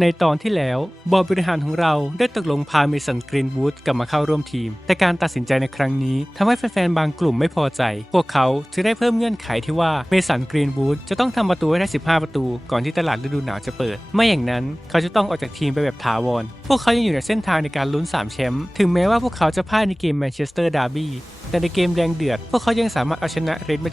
ในตอนที่แล้วบอร์ดบริหารของเราได้ตกลงพาเมสันกรีนวูดกลับมาเข้าร่วมทีม แต่การตัดสินใจในครั้งนี้ทำให้แฟนๆบางกลุ่มไม่พอใจ พวกเขาจึงได้เพิ่มเงื่อนไขที่ว่าเมสันกรีนวูดจะต้องทำประตูให้ได้ 15 ประตู ก่อนที่ตลาดฤดูหนาวจะเปิด ไม่อย่างนั้นเขาจะต้องออกจากทีมไปแบบถาวร พวกเขายังอยู่ในเส้นทางในการลุ้น 3 แชมป์ถึงแม้ว่าพวกเขาจะพ่ายในเกมแมนเชสเตอร์ดาร์บี้แต่ในเกมแดงเดือด พวกเขายังสามารถเอาชนะเรดมา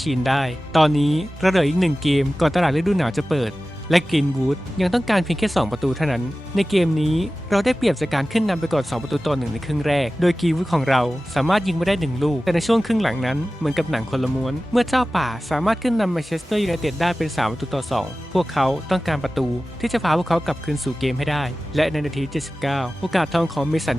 ชีนได้ ตอนนี้เราเหลืออีกหนึ่งเกมก่อนตลาดฤดูหนาวจะเปิด และกรีนวูดยังต้องการเพียงแค่ 2 ประตูเท่านั้น ในเกมนี้เราได้เปรียบจากการขึ้นนำไปก่อน 2 ประตูต่อหนึ่งในครึ่งแรก โดยกรีนวูดของเราสามารถยิงไม่ได้หนึ่งลูก แต่ในช่วงครึ่งหลังนั้นเหมือนกับหนังคนละม้วน เมื่อเจ้าป่าสามารถขึ้นนำแมนเชสเตอร์ยูไนเต็ดได้เป็น 3 ประตูต่อ 2 พวกเขาต้องการประตูที่จะพาพวกเขากลับคืนสู่เกมให้ได้ และในนาที 79 โอกาสทองของเมสัน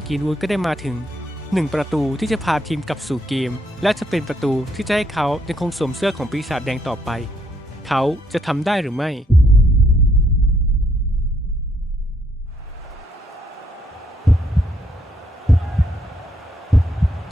กรีนวูดก็ได้มาถึงหนึ่งประตูที่จะพาทีมกลับสู่เกม และจะเป็นประตูที่จะให้เขายังคงสวมเสื้อของปีศาจแดงต่อไป เขาจะทำได้หรือไม่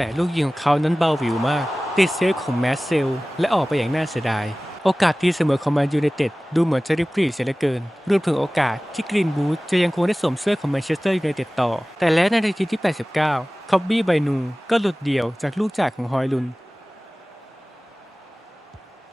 แต่ลูกยิงของเขานั้นเบาวิวมาก ติดเซฟของแมสเซล และออกไปอย่างน่าเสียดาย โอกาสที่เสมอของแมนยูไนเต็ดดูเหมือนจะริบรี่เสียเหลือเกิน รวมถึงโอกาสที่กรีนบูธจะยังคงได้สวมเสื้อของแมนเชสเตอร์ยูไนเต็ดต่อ แต่แล้วในนาทีที่ 89 คอบบี้ไบนูก็หลุดเดี่ยวจากลูกจากของฮอยลุน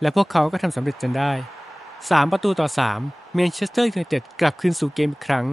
และพวกเขาก็ทำสำเร็จจนได้ 3 ประตูต่อ3แมนเชสเตอร์ยูไนเต็ดกลับคืนสู่เกมอีกครั้ง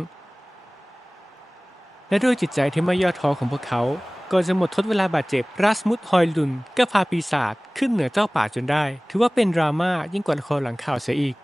และด้วยจิตใจที่ไม่ย่อท้อของพวกเขา ก่อนจะหมดทดเวลาบาดเจ็บรัสมุดฮอยลุนก็พาปีศาจขึ้นเหนือเจ้าป่าจนได้ ถือว่าเป็นดราม่ายิ่งกว่าละครหลังข่าวเสียอีก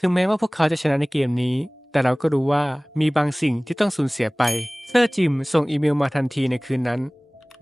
ถึงแม้ว่าพวกเขาจะชนะในเกมนี้ แต่เราก็รู้ว่ามีบางสิ่งที่ต้องสูญเสียไป เซอร์จิมส่งอีเมลมาทันทีในคืนนั้น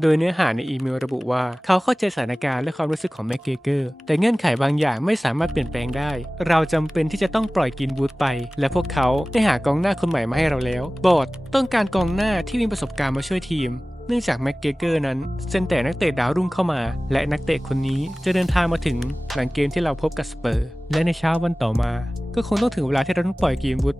โดยเนื้อหาในอีเมลระบุว่า เขาเข้าใจสถานการณ์และความรู้สึกของแม็กเกเกอร์ แต่เงื่อนไขบางอย่างไม่สามารถเปลี่ยนแปลงได้ เราจำเป็นที่จะต้องปล่อยกินบูธไป และพวกเขาได้หากองหน้าคนใหม่มาให้เราแล้ว บอร์ดต้องการกองหน้าที่มีประสบการณ์มาช่วยทีม เนื่องจากแม็กเกเกอร์นั้นเซ็นแต่นักเตะดาวรุ่งเข้ามา และนักเตะคนนี้จะเดินทางมาถึงหลังเกมที่เราพบกับสเปอร์ และในเช้าวันต่อมา ก็คงต้องถึงเวลาที่เราต้องปล่อยกีมวูด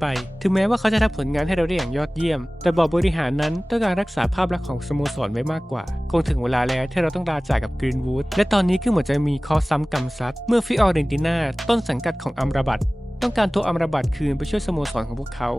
ไป ถึงแม้ว่าเขาจะทำผลงานให้เราได้อย่างยอดเยี่ยม แต่บอร์ดบริหารนั้นต้องการรักษาภาพลักษณ์ของสโมสรไว้มากกว่า คงถึงเวลาแล้วที่เราต้องลาจากกับกรีนวูดและตอนนี้ก็เหมือนจะมีข้อซ้ำกรรมซัดเมื่อฟิออเรนติน่าต้นสังกัดของอัมราบัตต้องการตัวอัมราบัตคืนไปช่วยสโมสรของพวกเขา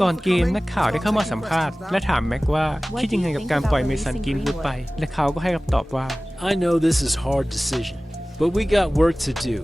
ก่อนเกมนักข่าวได้เข้ามาสัมภาษณ์และถามแม็กว่าคิดยังไงกับการปล่อยเมสันกรีนวูดไป และเขาก็ให้คำตอบว่า I know this is a hard decision, but we got work to do.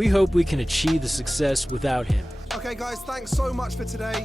We hope we can achieve the success without him. Okay, guys, thanks so much for today.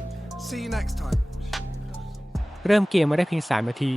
See you next time. เริ่มเกมมาได้เพียง 3 นาที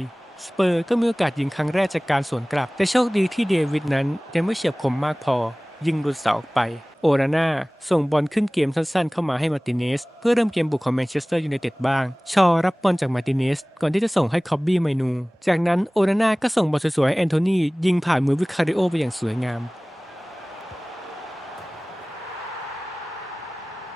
สเปอร์ก็มีโอกาสยิงครั้งแรกจากการสวนกลับ แต่โชคดีที่เดวิดนั้นยังไม่เฉียบคมมากพอ ยิงหลุดเสาออกไป โอนาน่าส่งบอลขึ้นเกมสั้นๆ เข้ามาให้มาร์ติเนส เพื่อเริ่มเกมบุกของแมนเชสเตอร์ยูไนเต็ดบ้าง ชอรับบอลจากมาร์ติเนส ก่อนที่จะส่งให้คอบบี้ไมนู จากนั้นโอนาน่าก็ส่งบอลสวยๆให้แอนโทนียิงผ่านมือวิคาริโอไปอย่างสวยงาม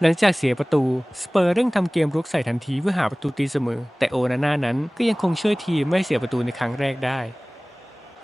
หลังจากเสียประตู สเปอร์เร่งทำเกมรุกใส่ทันทีเพื่อหาประตูตีเสมอ แต่โอนาน่านั้นก็ยังคงช่วยทีมไม่เสียประตูในครั้งแรกได้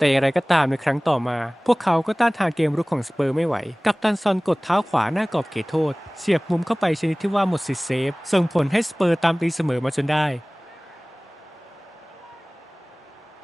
แต่อย่างไรก็ตามในครั้งต่อมา พวกเขาก็ต้านทานเกมรุกของสเปอร์ไม่ไหว กับตันซอนกดเท้าขวาหน้ากรอบเขตโทษ เสียบมุมเข้าไปชนิดที่ว่าหมดสิทธิ์เซฟ ส่งผลให้สเปอร์ตามตีเสมอมาจนได้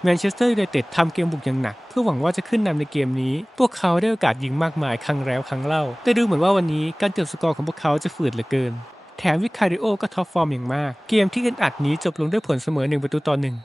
แมนเชสเตอร์ยูไนเต็ดทำเกมบุกอย่างหนัก เพื่อหวังว่าจะขึ้นนำในเกมนี้ พวกเขาได้โอกาสยิงมากมายครั้งแล้วครั้งเล่า แต่ดูเหมือนว่าวันนี้การจบสกอร์ของพวกเขาจะฝืดเหลือเกิน แถมวิคาริโอก็ท็อปฟอร์มอย่างมาก เกมที่อึดอัดนี้จบลงด้วยผลเสมอ1ประตูต่อหนึ่ง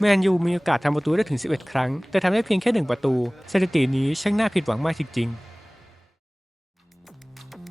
แมนยูมีโอกาสทำประตูได้ถึง 11 ครั้ง แต่ทำได้เพียงแค่ 1 ประตู สถิตินี้ช่างน่าผิดหวังมากจริงๆ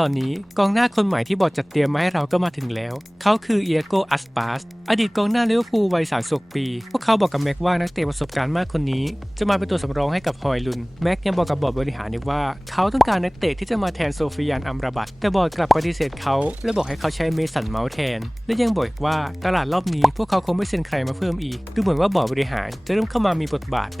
ตอนนี้กองหน้าคนใหม่ที่บอร์ดจัดเตรียมมาให้เราก็มาถึงแล้ว เขาคือเอียโกอัสปาสอดีตกองหน้าลิเวอร์พูลวัย36ปี พวกเขาบอกกับแม็กว่านักเตะประสบการณ์มากคนนี้ จะมาเป็นตัวสำรองให้กับฮอยลุน แม็กยังบอกกับบอร์ดบริหารอีกว่า เขาต้องการนักเตะที่จะมาแทนโซฟิยานอัมราบัตแต่บอร์ดกลับปฏิเสธเขา และบอกให้เขาใช้เมสันเมาส์แทน และยังบอกอีกว่าตลาดรอบนี้พวกเขาคงไม่เซ็นใครมาเพิ่มอีก ดูเหมือนว่าบอร์ดบริหารจะเริ่มเข้ามามีบทบาทใ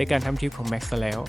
นการทำทีมของแม็กซ์แล้ว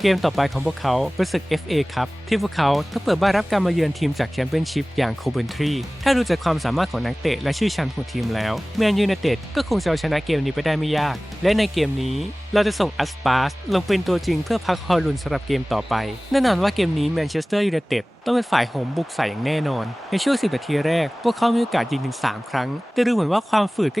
เกมต่อไปของพวกเขาเป็นศึก FA ครับที่พวกเขาต้องเปิดบ้านรับการมาเยือนทีมจากแชมเปี้ยนชิพอย่างโคเบนทรีถ้าดูจากความสามารถของนักเตะและชื่อชั้นของทีมแล้วแมนยูไนเต็ดก็คงจะเอาชนะเกมนี้ไปได้ไม่ยาก และในเกมนี้เราจะส่งอัสปาสลงเป็นตัวจริงเพื่อพักฮอลลุนสำหรับเกมต่อไปแน่นอนว่าเกมนี้แมนเชสเตอร์ยูไนเต็ดต้องเป็นฝ่ายโหมบุกใส่อย่างแน่นอน ในช่วง 10 นาทีแรก พวกเขามีโอกาสยิงถึง 3 ครั้ง แต่ดูเหมือนว่าความฝืดก็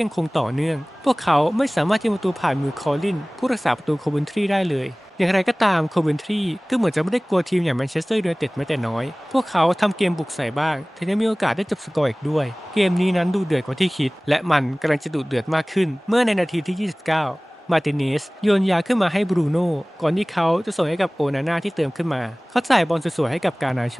ยังคงต่อเนื่อง พวกเขาไม่สามารถยิงประตูผ่านมือคอลลิน ผู้รักษาประตูโคเวนทรีได้เลย อย่างไรก็ตามโคเวนทรีก็เหมือนจะไม่ได้กลัวทีมอย่างแมนเชสเตอร์ยูไนเต็ดแม้แต่น้อย พวกเขาทำเกมบุกใส่บ้างแถมยังมีโอกาสได้จบสกอร์อีกด้วย เกมนี้นั้นดูเดือดกว่าที่คิด และมันกำลังจะดุเดือดมากขึ้น เมื่อในนาทีที่ 29มาร์ติเนสโยนยาขึ้นมาให้บรูโน่ก่อนที่เขาจะส่งให้กับโอนาน่าที่เติมขึ้นมา เขาจ่ายบอลสวยๆให้กับกานาโช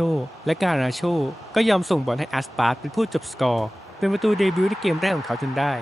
และกานาโช ก็ยอมส่งบอลให้อัสปาร์ตเป็นผู้จบสกอร์ เป็นประตูเดบิวต์ในเกมแรกของเขาจนได้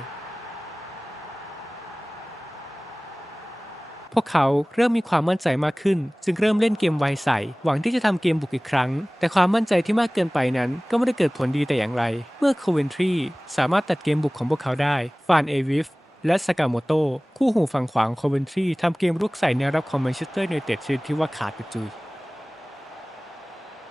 พวกเขาเริ่มมีความมั่นใจมากขึ้น จึงเริ่มเล่นเกมไวใส่หวังที่จะทำเกมบุกอีกครั้ง แต่ความมั่นใจที่มากเกินไปนั้นก็ไม่ได้เกิดผลดีแต่อย่างไร เมื่อโคเวนทรีสามารถตัดเกมบุกของพวกเขาได้ฟานเอวิฟและสกาโมโตคู่หูฝั่งขวาของโคเวนทรีทำเกมรุกใส่แนวรับของแมนเชสเตอร์ยูไนเต็ดชนิดที่ว่าขาดกระจุย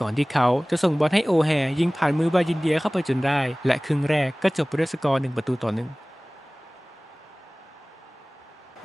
ก่อนที่เขาจะส่งบอลให้โอแฮยิงผ่านมือบายินเดียเข้าไปจนได้ และครึ่งแรกก็จบไปด้วยสกอร์หนึ่งประตูต่อหนึ่ง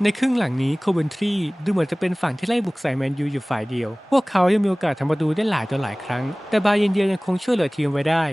ในครึ่งหลังนี้โคเวนทรีดูเหมือนจะเป็นฝั่งที่ไล่บุกใส่แมนยูอยู่ฝ่ายเดียว พวกเขายังมีโอกาสทำประตูได้หลายต่อหลายครั้ง แต่บาเยนเดียยังคงช่วยเหลือทีมไว้ได้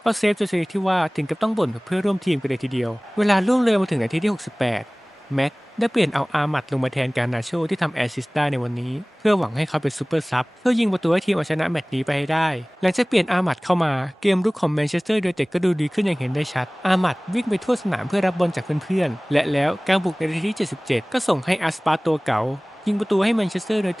ก็เซฟจนชนิดที่ว่าถึงกับต้องบ่นกับเพื่อร่วมทีมกันเลยทีเดียว เวลาล่วงเลยมาถึงนาทีที่ 68 แม็กได้เปลี่ยนเอาอามัดลงมาแทนการนาโชที่ทำแอสซิสต์ได้ในวันนี้ เพื่อหวังให้เขาเป็นซูเปอร์ซับเพื่อยิงประตูให้ทีมเอาชนะแมตช์นี้ไปให้ได้ หลังจากเปลี่ยนอามัดเข้ามาเกมรุกของแมนเชสเตอร์ยูไนเต็ดก็ดูดีขึ้นอย่างเห็นได้ชัด อามัดวิ่งไปทั่วสนามเพื่อรับบอลจากเพื่อนๆ และแล้วการบุกในนาทีที่ 77 ก็ส่งให้อัสปาตัวเก่ายิงประตูให้แมนเชสเตอร์ยูไนเ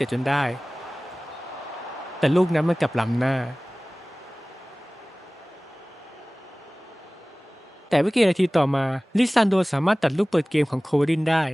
ต็ดจนได้ แต่ลูกนั้นมันกลับล้ำหน้า แต่ไม่กี่นาทีต่อมา ลิซันโดสามารถตัดลูกเปิดเกมของโควินได้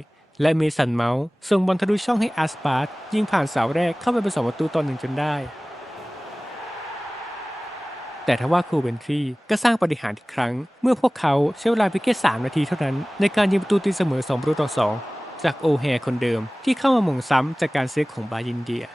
และเมสันเมาส์ส่งบอลทะลุช่องให้อาสปาร์ตยิงผ่านเสาแรกเข้าไปเป็นสองประตูต่อหนึ่งจนได้ แต่ทว่าคูเบนทรีก็สร้างปาฏิหารย์อีกครั้ง เมื่อพวกเขาใช้เวลาเพียงแค่3นาทีเท่านั้น ในการยิงประตูตีเสมอ2ประตูต่อ2จากโอแฮคนเดิมที่เข้ามาหม่งซ้ำจากการเซฟของบายินเดีย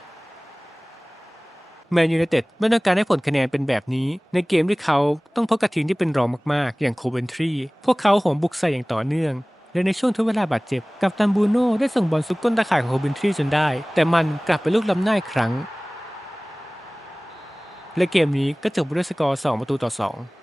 แมนยูไนเต็ดไม่ต้องการให้ผลคะแนนเป็นแบบนี้ ในเกมที่เขาต้องพบกับทีมที่เป็นรองมากๆ อย่างโคเวนทรีพวกเขาโหมบุกใส่อย่างต่อเนื่องและในช่วงทดเวลาบาดเจ็บ กับตันบูโน่ได้ส่งบอลซุกก้นตาข่ายของโคเวนทรีจนได้ แต่มันกลับไปลูกล้ำหน้าอีกครั้ง และเกมนี้ก็จบด้วยสกอร์ 2 ประตูต่อ 2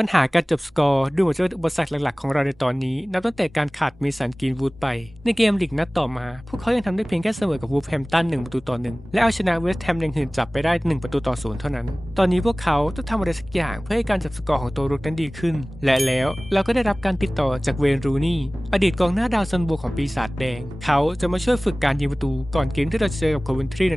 ปัญหาการจบสกอร์ดูเหมือนจะเป็นอุปสรรคหลักๆของเราในตอนนี้ นับตั้งแต่การขาดเมสันกรีนวูดไป ในเกมลีกนัดต่อมา พวกเขายังทำได้เพียงแค่เสมอกับวูฟแฮมตัน1ประตูต่อ1และเอาชนะเวสต์แฮมยังหืนจับไปได้ 1 ประตูต่อ0เท่านั้น ตอนนี้พวกเขาต้องทำอะไรสักอย่างเพื่อให้การจับสกอร์ของตัวรุกนั้นดีขึ้น และแล้วเราก็ได้รับการติดต่อจากเวนรูนี่อดีตกองหน้าดาวซันโบของปีศาจแดง เขาจะมาช่วยฝึกการยิงประตูก่อนเกมที่เราจะเจอกับโคเวนทรีใน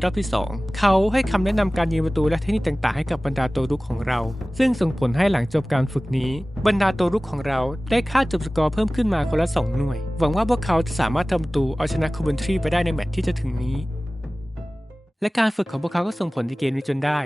รอบที่สองเขาให้คำแนะนำการยิงประตูและเทคนิคต่างๆให้กับบรรดาตัวรุกของเรา ซึ่งส่งผลให้หลังจบการฝึกนี้ บรรดาตัวรุกของเราได้ค่าจบสกอร์เพิ่มขึ้นมาคนละ 2 หน่วย หวังว่าพวกเขาจะสามารถทำประตูเอาชนะโคเวนทรีไปได้ในแมตช์ที่จะถึงนี้ และการฝึกของพวกเขาก็ส่งผลในเกมนี้จนได้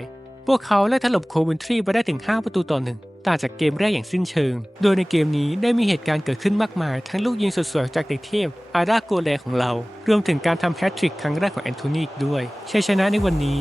พวกเขาไล่ถล่มโคเวนทรีไปได้ถึง 5 ประตูต่อหนึ่งต่างจากเกมแรกอย่างสิ้นเชิง โดยในเกมนี้ได้มีเหตุการณ์เกิดขึ้นมากมาย ทั้งลูกยิงสดๆจากเด็กเทพ อาดาโกเลของเรา รวมถึงการทำแฮตทริกครั้งแรกของแอนโทนีอีกด้วย ชัยชนะในวันนี้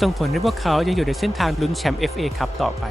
ส่งผลให้พวกเขายังอยู่ในเส้นทางลุ้นแชมป์ FA คัพต่อไป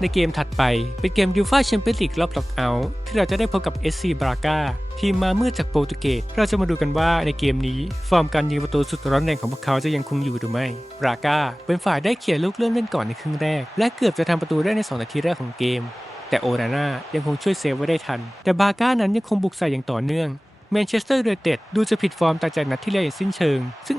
ในเกมถัดไปเป็นเกมยูฟาแชมเปี้ยนลีกรอบล็อกเอาท์ที่เราจะได้พบกับ SC บรา a าทีมมาเมืดจากโปรตุเกสเราจะมาดูกันว่าในเกมนี้ ฟอร์มการยิงประตูสุดร้อนแรงของพวกเขาจะยังคงอยู่หรือไม่บรา a าเป็นฝ่ายได้เขี่ยลูกเริ่มเล่นก่อนในครึ่งแรก และเกือบจะทำประตูได้ใน 2 นาทีแรกของเกม แต่โอนาน่ายังคงช่วยเซฟไว้ได้ทัน แต่บราก้านั้นยังคงบุกใส่อย่างต่อเนื่อง แมนเชสเตอร์ยูไนเต็ดดูจะผิดฟอร์มต่างจากนัดที่แล้วอย่างสิ้นเชิง ซึ่ง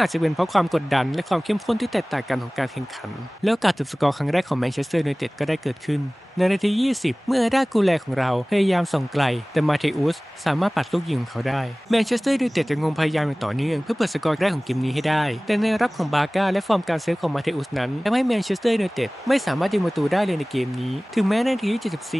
อาจจะเป็นเพราะความกดดันและความเข้มข้นที่แตกต่างกันของการแข่งขัน แล้วการจบสกอร์ครั้งแรกของแมนเชสเตอร์ยูไนเต็ดก็ได้เกิดขึ้น ในนาที 20 เมื่ออาด้ากูแลของเราพยายามส่งไกล แต่มาเทอุสสามารถปัดลูกยิงของเขาได้ แมนเชสเตอร์ยูไนเต็ดจะงงพยายามอย่างต่อเนื่องเพื่อเปิดสกอร์แรกของเกมนี้ให้ได้ แต่ในรับของบาร์กาและฟอร์มการเซฟของมาเทอุสนั้นทำให้แมนเชสเตอร์ยูไนเต็ดไม่สามารถยิงประตูได้เลยในเกมนี้ ถึงแม้ในนาที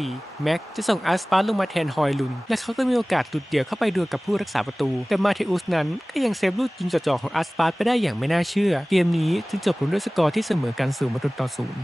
74 แม็กจะส่งอาร์สปาร์ลงมาแทนฮอยลุน และเขาก็มีโอกาสหลุดเดี่ยวเข้าไปดวลกับผู้รักษาประตู แต่มาเทอุสนั้นก็ยังเซฟลูกยิงจ่อๆของอาร์สปาร์ไปได้อย่างไม่น่าเชื่อ เกมนี้จึงจบลงด้วยสกอร์ที่เสมอกัน0ประตูต่อศูนย์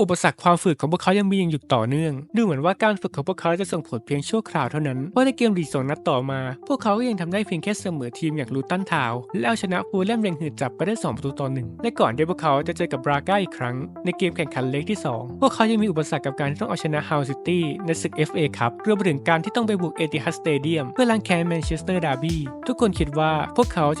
อุปสรรคความฝืดของพวกเขายังมีอย่างหยุดต่อเนื่อง ดูเหมือนว่าการฝึกของพวกเขาจะส่งผลเพียงชั่วคราวเท่านั้น เพราะในเกมลีสองนัดต่อมา พวกเขาก็ยังทำได้เพียงแค่เสมอทีมอย่างลูตันทาว และเอาชนะฟูลแลมแรงหืดจับไปได้สองประตูต่อหนึ่งและก่อนที่พวกเขาจะเจอกับบราก้าอีกครั้ง ในเกมแข่งขันเล็กที่สองพวกเขายังมีอุปสรรคกับการที่ต้องเอาชนะฮาวซิตี้ในศึก FA ครับรวมไปถึงการที่ต้องไปบุกเอติฮัดสเตเดียมเพื่อล้างแค้นแมนเชสเตอร์ดาร์บี้ทุกคนคิดว่าพวกเขาจ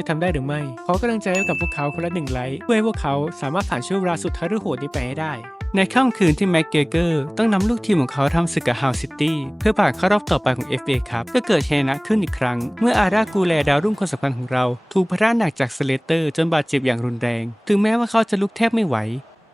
ะทำได้หรือไม่ขอกำลังใจให้กับพวกเขาคนละหนึ่งไลค์เพื่อให้พวกเขาสามารถผ่านช่วงเวลาสุดท้ายฤโหดนี้ไปให้ได้ ในค่ำคืนที่แม็กเกเกอร์ต้องนำลูกทีมของเขาทำศึกกับฮาวซิตี้เพื่อผ่านเข้ารอบต่อไปของ FA ครับก็เกิดเฮนะขึ้นอีกครั้ง เมื่ออารากูแลดาวรุ่งคนสำคัญของเรา ถูกพระหนักจากสเลเตอร์จนบาดเจ็บอย่างรุนแรง ถึงแม้ว่าเขาจะลุกแทบไม่ไหว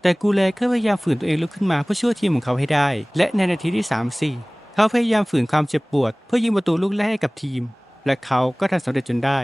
แต่กูแลก็พยายามฝืนตัวเองลุกขึ้นมาเพื่อช่วยทีมของเขาให้ได้ และในนาทีที่ 3-4 เขาพยายามฝืนความเจ็บปวด เพื่อยิงประตูลูกแรกให้กับทีม และเขาก็ทำสำเร็จจนได้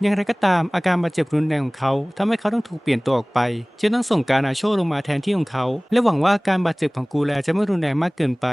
อย่างไรก็ตามอาการบาดเจ็บรุนแรงของเขาทำให้เขาต้องถูกเปลี่ยนตัวออกไปจึงต้องส่งการนาโชลงมาแทนที่ของเขา และหวังว่าอาการบาดเจ็บของกูแลจะไม่รุนแรงมากเกินไป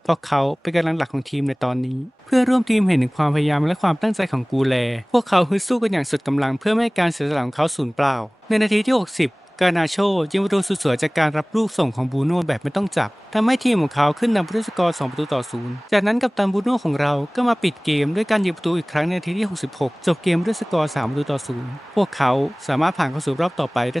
เพราะเขาเป็นกำลังหลักของทีมในตอนนี้ เพื่อร่วมทีมเห็นถึงความพยายามและความตั้งใจของกูแล พวกเขาฮึดสู้กันอย่างสุดกำลังเพื่อไม่ให้การเสียสละของเขาสูญเปล่า ในนาทีที่ 60 กานาโชยิงประตูสุดสวยจากการรับลูกส่งของบูโน่แบบไม่ต้องจับทำให้ทีมของเขาขึ้นนำด้วยสกอร์ 2 ประตูต่อศูนย์จากนั้นกัปตันบูโน่ของเราก็มาปิดเกมด้วยการยิงประตูอีกครั้งในทีที่ 66 จบเกมด้วยสกอร์ 3 ประตูต่อศูนย์พวกเขาสามารถผ่านเข้าสู่รอบต่อไปได้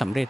สำเร็จ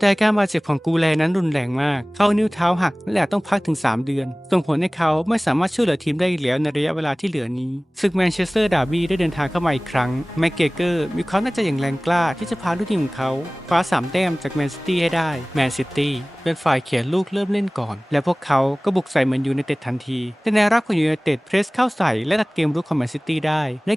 แต่การบาดเจ็บของกูแลนั้นรุนแรงมาก เขานิ้วเท้าหักและต้องพักถึง 3 เดือน ส่งผลให้เขาไม่สามารถช่วยเหลือทีมได้อีกแล้วในระยะเวลาที่เหลือนี้ศึกแมนเชสเตอร์ดาร์บี้ได้เดินทางเข้ามาอีกครั้ง แม็กเกเกอร์มีความน่าจะอย่างแรงกล้าที่จะพาลูกทีมของเขาคว้า3แต้มจากแมนซิตี้ให้ได้ แมนซิตี้เป็นฝ่ายเขียนลูกเริ่มเล่นก่อน และพวกเขาก็บุกใส่แมนยูไนเต็ดทันที แต่แนวรับของยูไนเต็ดเพรสเข้าใส่และตัดเกมรุกของแมนซิตี้ได้ และ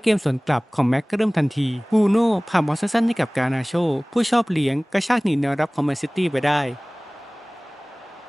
เกมสวนกลับของแม็กก็เริ่มทันทีบูโน่ผ่านบอลสั้นๆให้กับกานาโชผู้ชอบเลี้ยงกระชากหนีแนวรับของแมนซิตี้ไปได้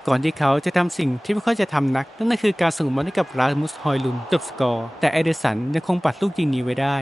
ก่อนที่เขาจะทำสิ่งที่ไม่ค่อยจะทำนัก นั่นก็คือการส่งบอลให้กับราสมุสฮอยลุนจบสกอร์แต่เอเดสันยังคงปัดลูกยิงนี้ไว้ได้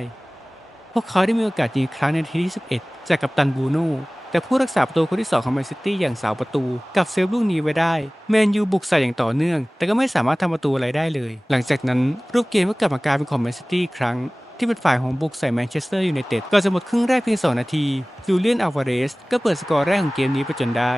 พวกเขาได้มีโอกาสยิงครั้งในทีที่ 11 จากกัปตันบูโน่แต่ผู้รักษาประตูคนที่ 2 ของแมนซิตี้อย่างสาวประตูกับเซฟลูกนี้ไว้ได้แมนยูบุกใส่อย่างต่อเนื่อง แต่ก็ไม่สามารถทำประตูอะไรได้เลย หลังจากนั้นรูปเกมก็กลับมากลายเป็นของแมนซิตี้อีกครั้ง ที่เป็นฝ่ายของบุกใส่แมนเชสเตอร์ยูไนเต็ดก่อนจะหมดครึ่งแรกเพียง 2 นาทีจูเลียนอัลวาเรสก็เปิดสกอร์แรกของเกมนี้ไปจนได้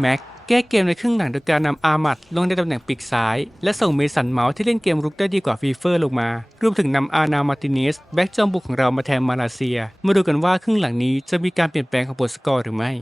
แม็กแก้เกมในครึ่งหลังโดยการนำอามัดลงในตำแหน่งปีกซ้าย และส่งเมสันเมาส์ที่เล่นเกมรุกได้ดีกว่าฟีเฟอร์ลงมารวมถึงนำอานามาติเนสแบ็กจอมบุกของเรามาแทนมาเลเซีย มาดูกันว่าครึ่งหลังนี้จะมีการเปลี่ยนแปลงของผลสกอร์หรือไม่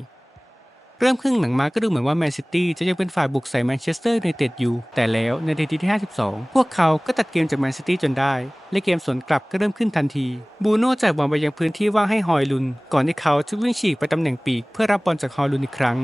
เริ่มครึ่งหลังมาก็ดูเหมือนว่าแมนซิตี้จะยังเป็นฝ่ายบุกใส่แมนเชสเตอร์ยูไนเต็ดอยู่ แต่แล้วในนาทีที่ 52 พวกเขาก็ตัดเกมจากแมนซิตี้จนได้ และเกมสวนกลับก็เริ่มขึ้นทันที บูโน่จ่ายบอลไปยังพื้นที่ว่างให้ฮอยลุน ก่อนที่เขาจะวิ่งฉีกไปตำแหน่งปีกเพื่อรับบอลจากฮอยลุนอีกครั้ง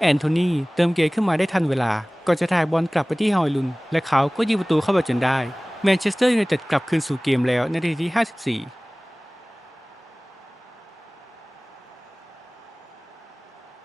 แอนโทนีเติมเกมขึ้นมาได้ทันเวลา ก่อนจะถ่ายบอลกลับไปที่ฮอยลุน และเขาก็ยิงประตูเข้าไปจนได้ แมนเชสเตอร์ยูไนเต็ดกลับคืนสู่เกมแล้วในนาทีที่ 54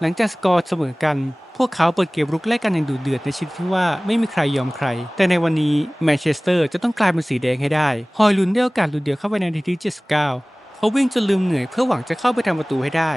หลังจากสกอร์เสมอกัน พวกเขาเปิดเกมรุกแลกกันอย่างดุเดือดในชนิดที่ว่าไม่มีใครยอมใคร แต่ในวันนี้แมนเชสเตอร์จะต้องกลายเป็นสีแดงให้ได้ ฮอยลุนได้โอกาสหลุดเดียวเข้าไปในนาทีที่ 79 เขาวิ่งจนลืมเหนื่อยเพื่อหวังจะเข้าไปทำประตูให้ได้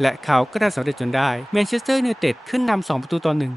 และเขาก็ได้สำเร็จจนได้ แมนเชสเตอร์ยูไนเต็ดขึ้นนำ2ประตูต่อหนึ่ง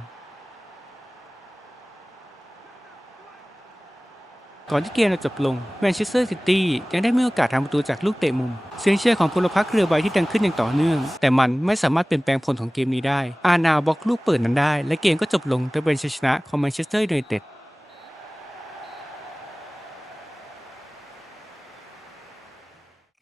ก่อนที่เกมจะจบลงแมนเชสเตอร์ซิตี้ยังได้มีโอกาสทำประตูจากลูกเตะมุม เสียงเชียร์ของพลพรรคเรือใบที่ดังขึ้นอย่างต่อเนื่อง แต่มันไม่สามารถเปลี่ยนแปลงผลของเกมนี้ได้ อานาบล็อกลูกเปิดนั้นได้ และเกมก็จบลงโดยเป็นชัยชนะของแมนเชสเตอร์ยูไนเต็ด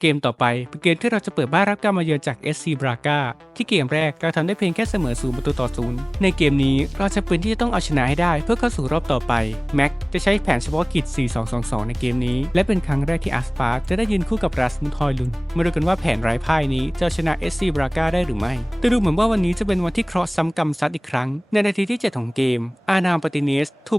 เกมต่อไปเป็นเกมที่เราจะเปิดบ้านรับการมาเยือนจาก SC Braga ที่เกมแรกเราทำได้เพียงแค่เสมอศูนย์ประตูต่อศูนย์ในเกมนี้เราจะเป็นที่จะต้องเอาชนะให้ได้เพื่อเข้าสู่รอบต่อไปแม็กจะใช้แผนเฉพาะกิจ 4-2-2-2 ในเกมนี้ และเป็นครั้งแรกที่อาร์สปาร์จะได้ยืนคู่กับรัสมุทอยลุนมาดูกันว่าแผนไร้พ่ายนี้จะเอาชนะ SC Braga ได้หรือไม่แต่ดูเหมือนว่าวันนี้จะเป็นวันที่เคราะห์ซ้ำกรรมซัดอีกครั้ง ในนาทีที่ 7 ของเกม อานามปติเนส ถูก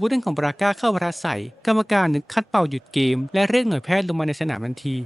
ผู้เล่นของบราก้าเข้าประใส่ กรรมการนึกคัดเป่าหยุดเกม และเรียกหน่วยแพทย์ลงมาในสนามทันที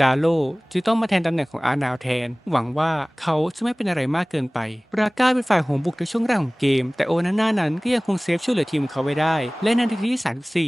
ดาโลจึงต้องมาแทนตำแหน่งของอาร์นาวแทน หวังว่าเขาจะไม่เป็นอะไรมากเกินไป ราก้าเป็นฝ่ายโหมบุกในช่วงแรกของเกม แต่โอนาน่านั้นก็ยังคงเซฟช่วยเหลือทีมเขาไว้ได้ และในนาทีที่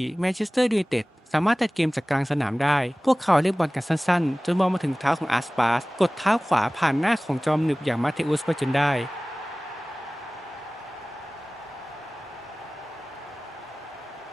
34แมนเชสเตอร์ยูไนเต็ดสามารถตัดเกมจากกลางสนามได้ พวกเขาเล่นบอลกันสั้นๆ จนบอลมาถึงเท้าของอาร์สปาส กดเท้าขวาผ่านหน้าของจอมหนึบอย่างมาเทอุสไปจนได้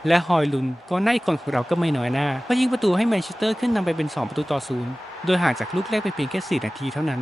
และฮอยลุนก็หน้าอีกคนของเราก็ไม่น้อยหน้าเพราะยิงประตูให้แมนเชสเตอร์ขึ้นนำไปเป็น 2 ประตูต่อศูนย์โดยห่างจากลูกแรกไปเพียงแค่4นาทีเท่านั้น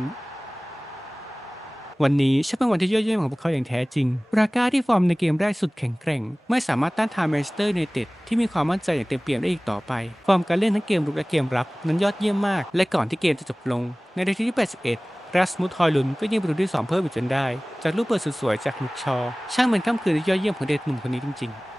วันนี้ช่างเป็นวันที่ยอดเยี่ยมของพวกเขาอย่างแท้จริงราก้าที่ฟอร์มในเกมแรกสุดแข็งแกร่ง ไม่สามารถต้านทานแมนเชสเตอร์ยูไนเต็ดที่มีความมั่นใจอย่างเต็มเปี่ยมได้อีกต่อไป ฟอร์มการเล่นทั้งเกมรุกและเกมรับนั้นยอดเยี่ยมมาก และก่อนที่เกมจะจบลง ในนาทีที่ 81รัสมุดฮอยลุนก็ยิงประตูที่ 2 เพิ่มอีกจนได้ จากลูกเปิดสุดสวยจากลุกชอ ช่างเป็นค่ำคืนที่ยอดเยี่ยมของเด็กหนุ่มคนนี้จริงๆ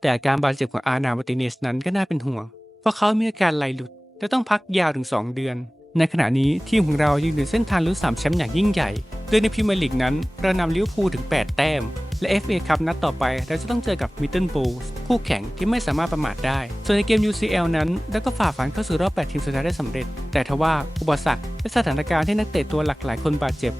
แต่อาการบาดเจ็บของอาร์นามาติเนสนั้นก็น่าเป็นห่วง เพราะเขามีอาการไหลหลุดและต้องพักยาวถึง 2 เดือน ในขณะนี้ทีมของเรายืนอยู่เส้นทางลุ้นสามแชมป์อย่างยิ่งใหญ่ โดยในพรีเมียร์ลีกนั้น เรานำลิเวอร์พูลถึง 8 แต้ม และ FA คัพนัดต่อไป เราจะต้องเจอกับมิ t เ l ิลบูลส์คู่แข่งที่ไม่สามารถประมาทได้ ส่วนในเกม UCL นั้นเราก็ฝ่าฟันเข้าสู่รอบ 8 ทีมสุดท้ายได้สำเร็จ แต่ทว่าอุปสรรคและสถานการณ์ที่นักเตะตัวหลักหลายคนบาดเจ็บ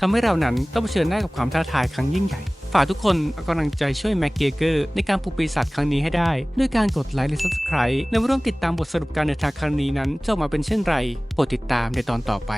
ทำให้เรานั้นต้องเผชิญหน้ากับความท้าทายครั้งยิ่งใหญ่ ฝากทุกคนเอากำลังใจช่วยแม็กเกเกอร์ในการปลุกปีศาจครั้งนี้ให้ได้ ด้วยการกดไลค์และ Subscribe และร่วมติดตามบทสรุปการเดินทางครั้งนี้นั้นจะออกมาเป็นเช่นไรโปรดติดตามในตอนต่อไป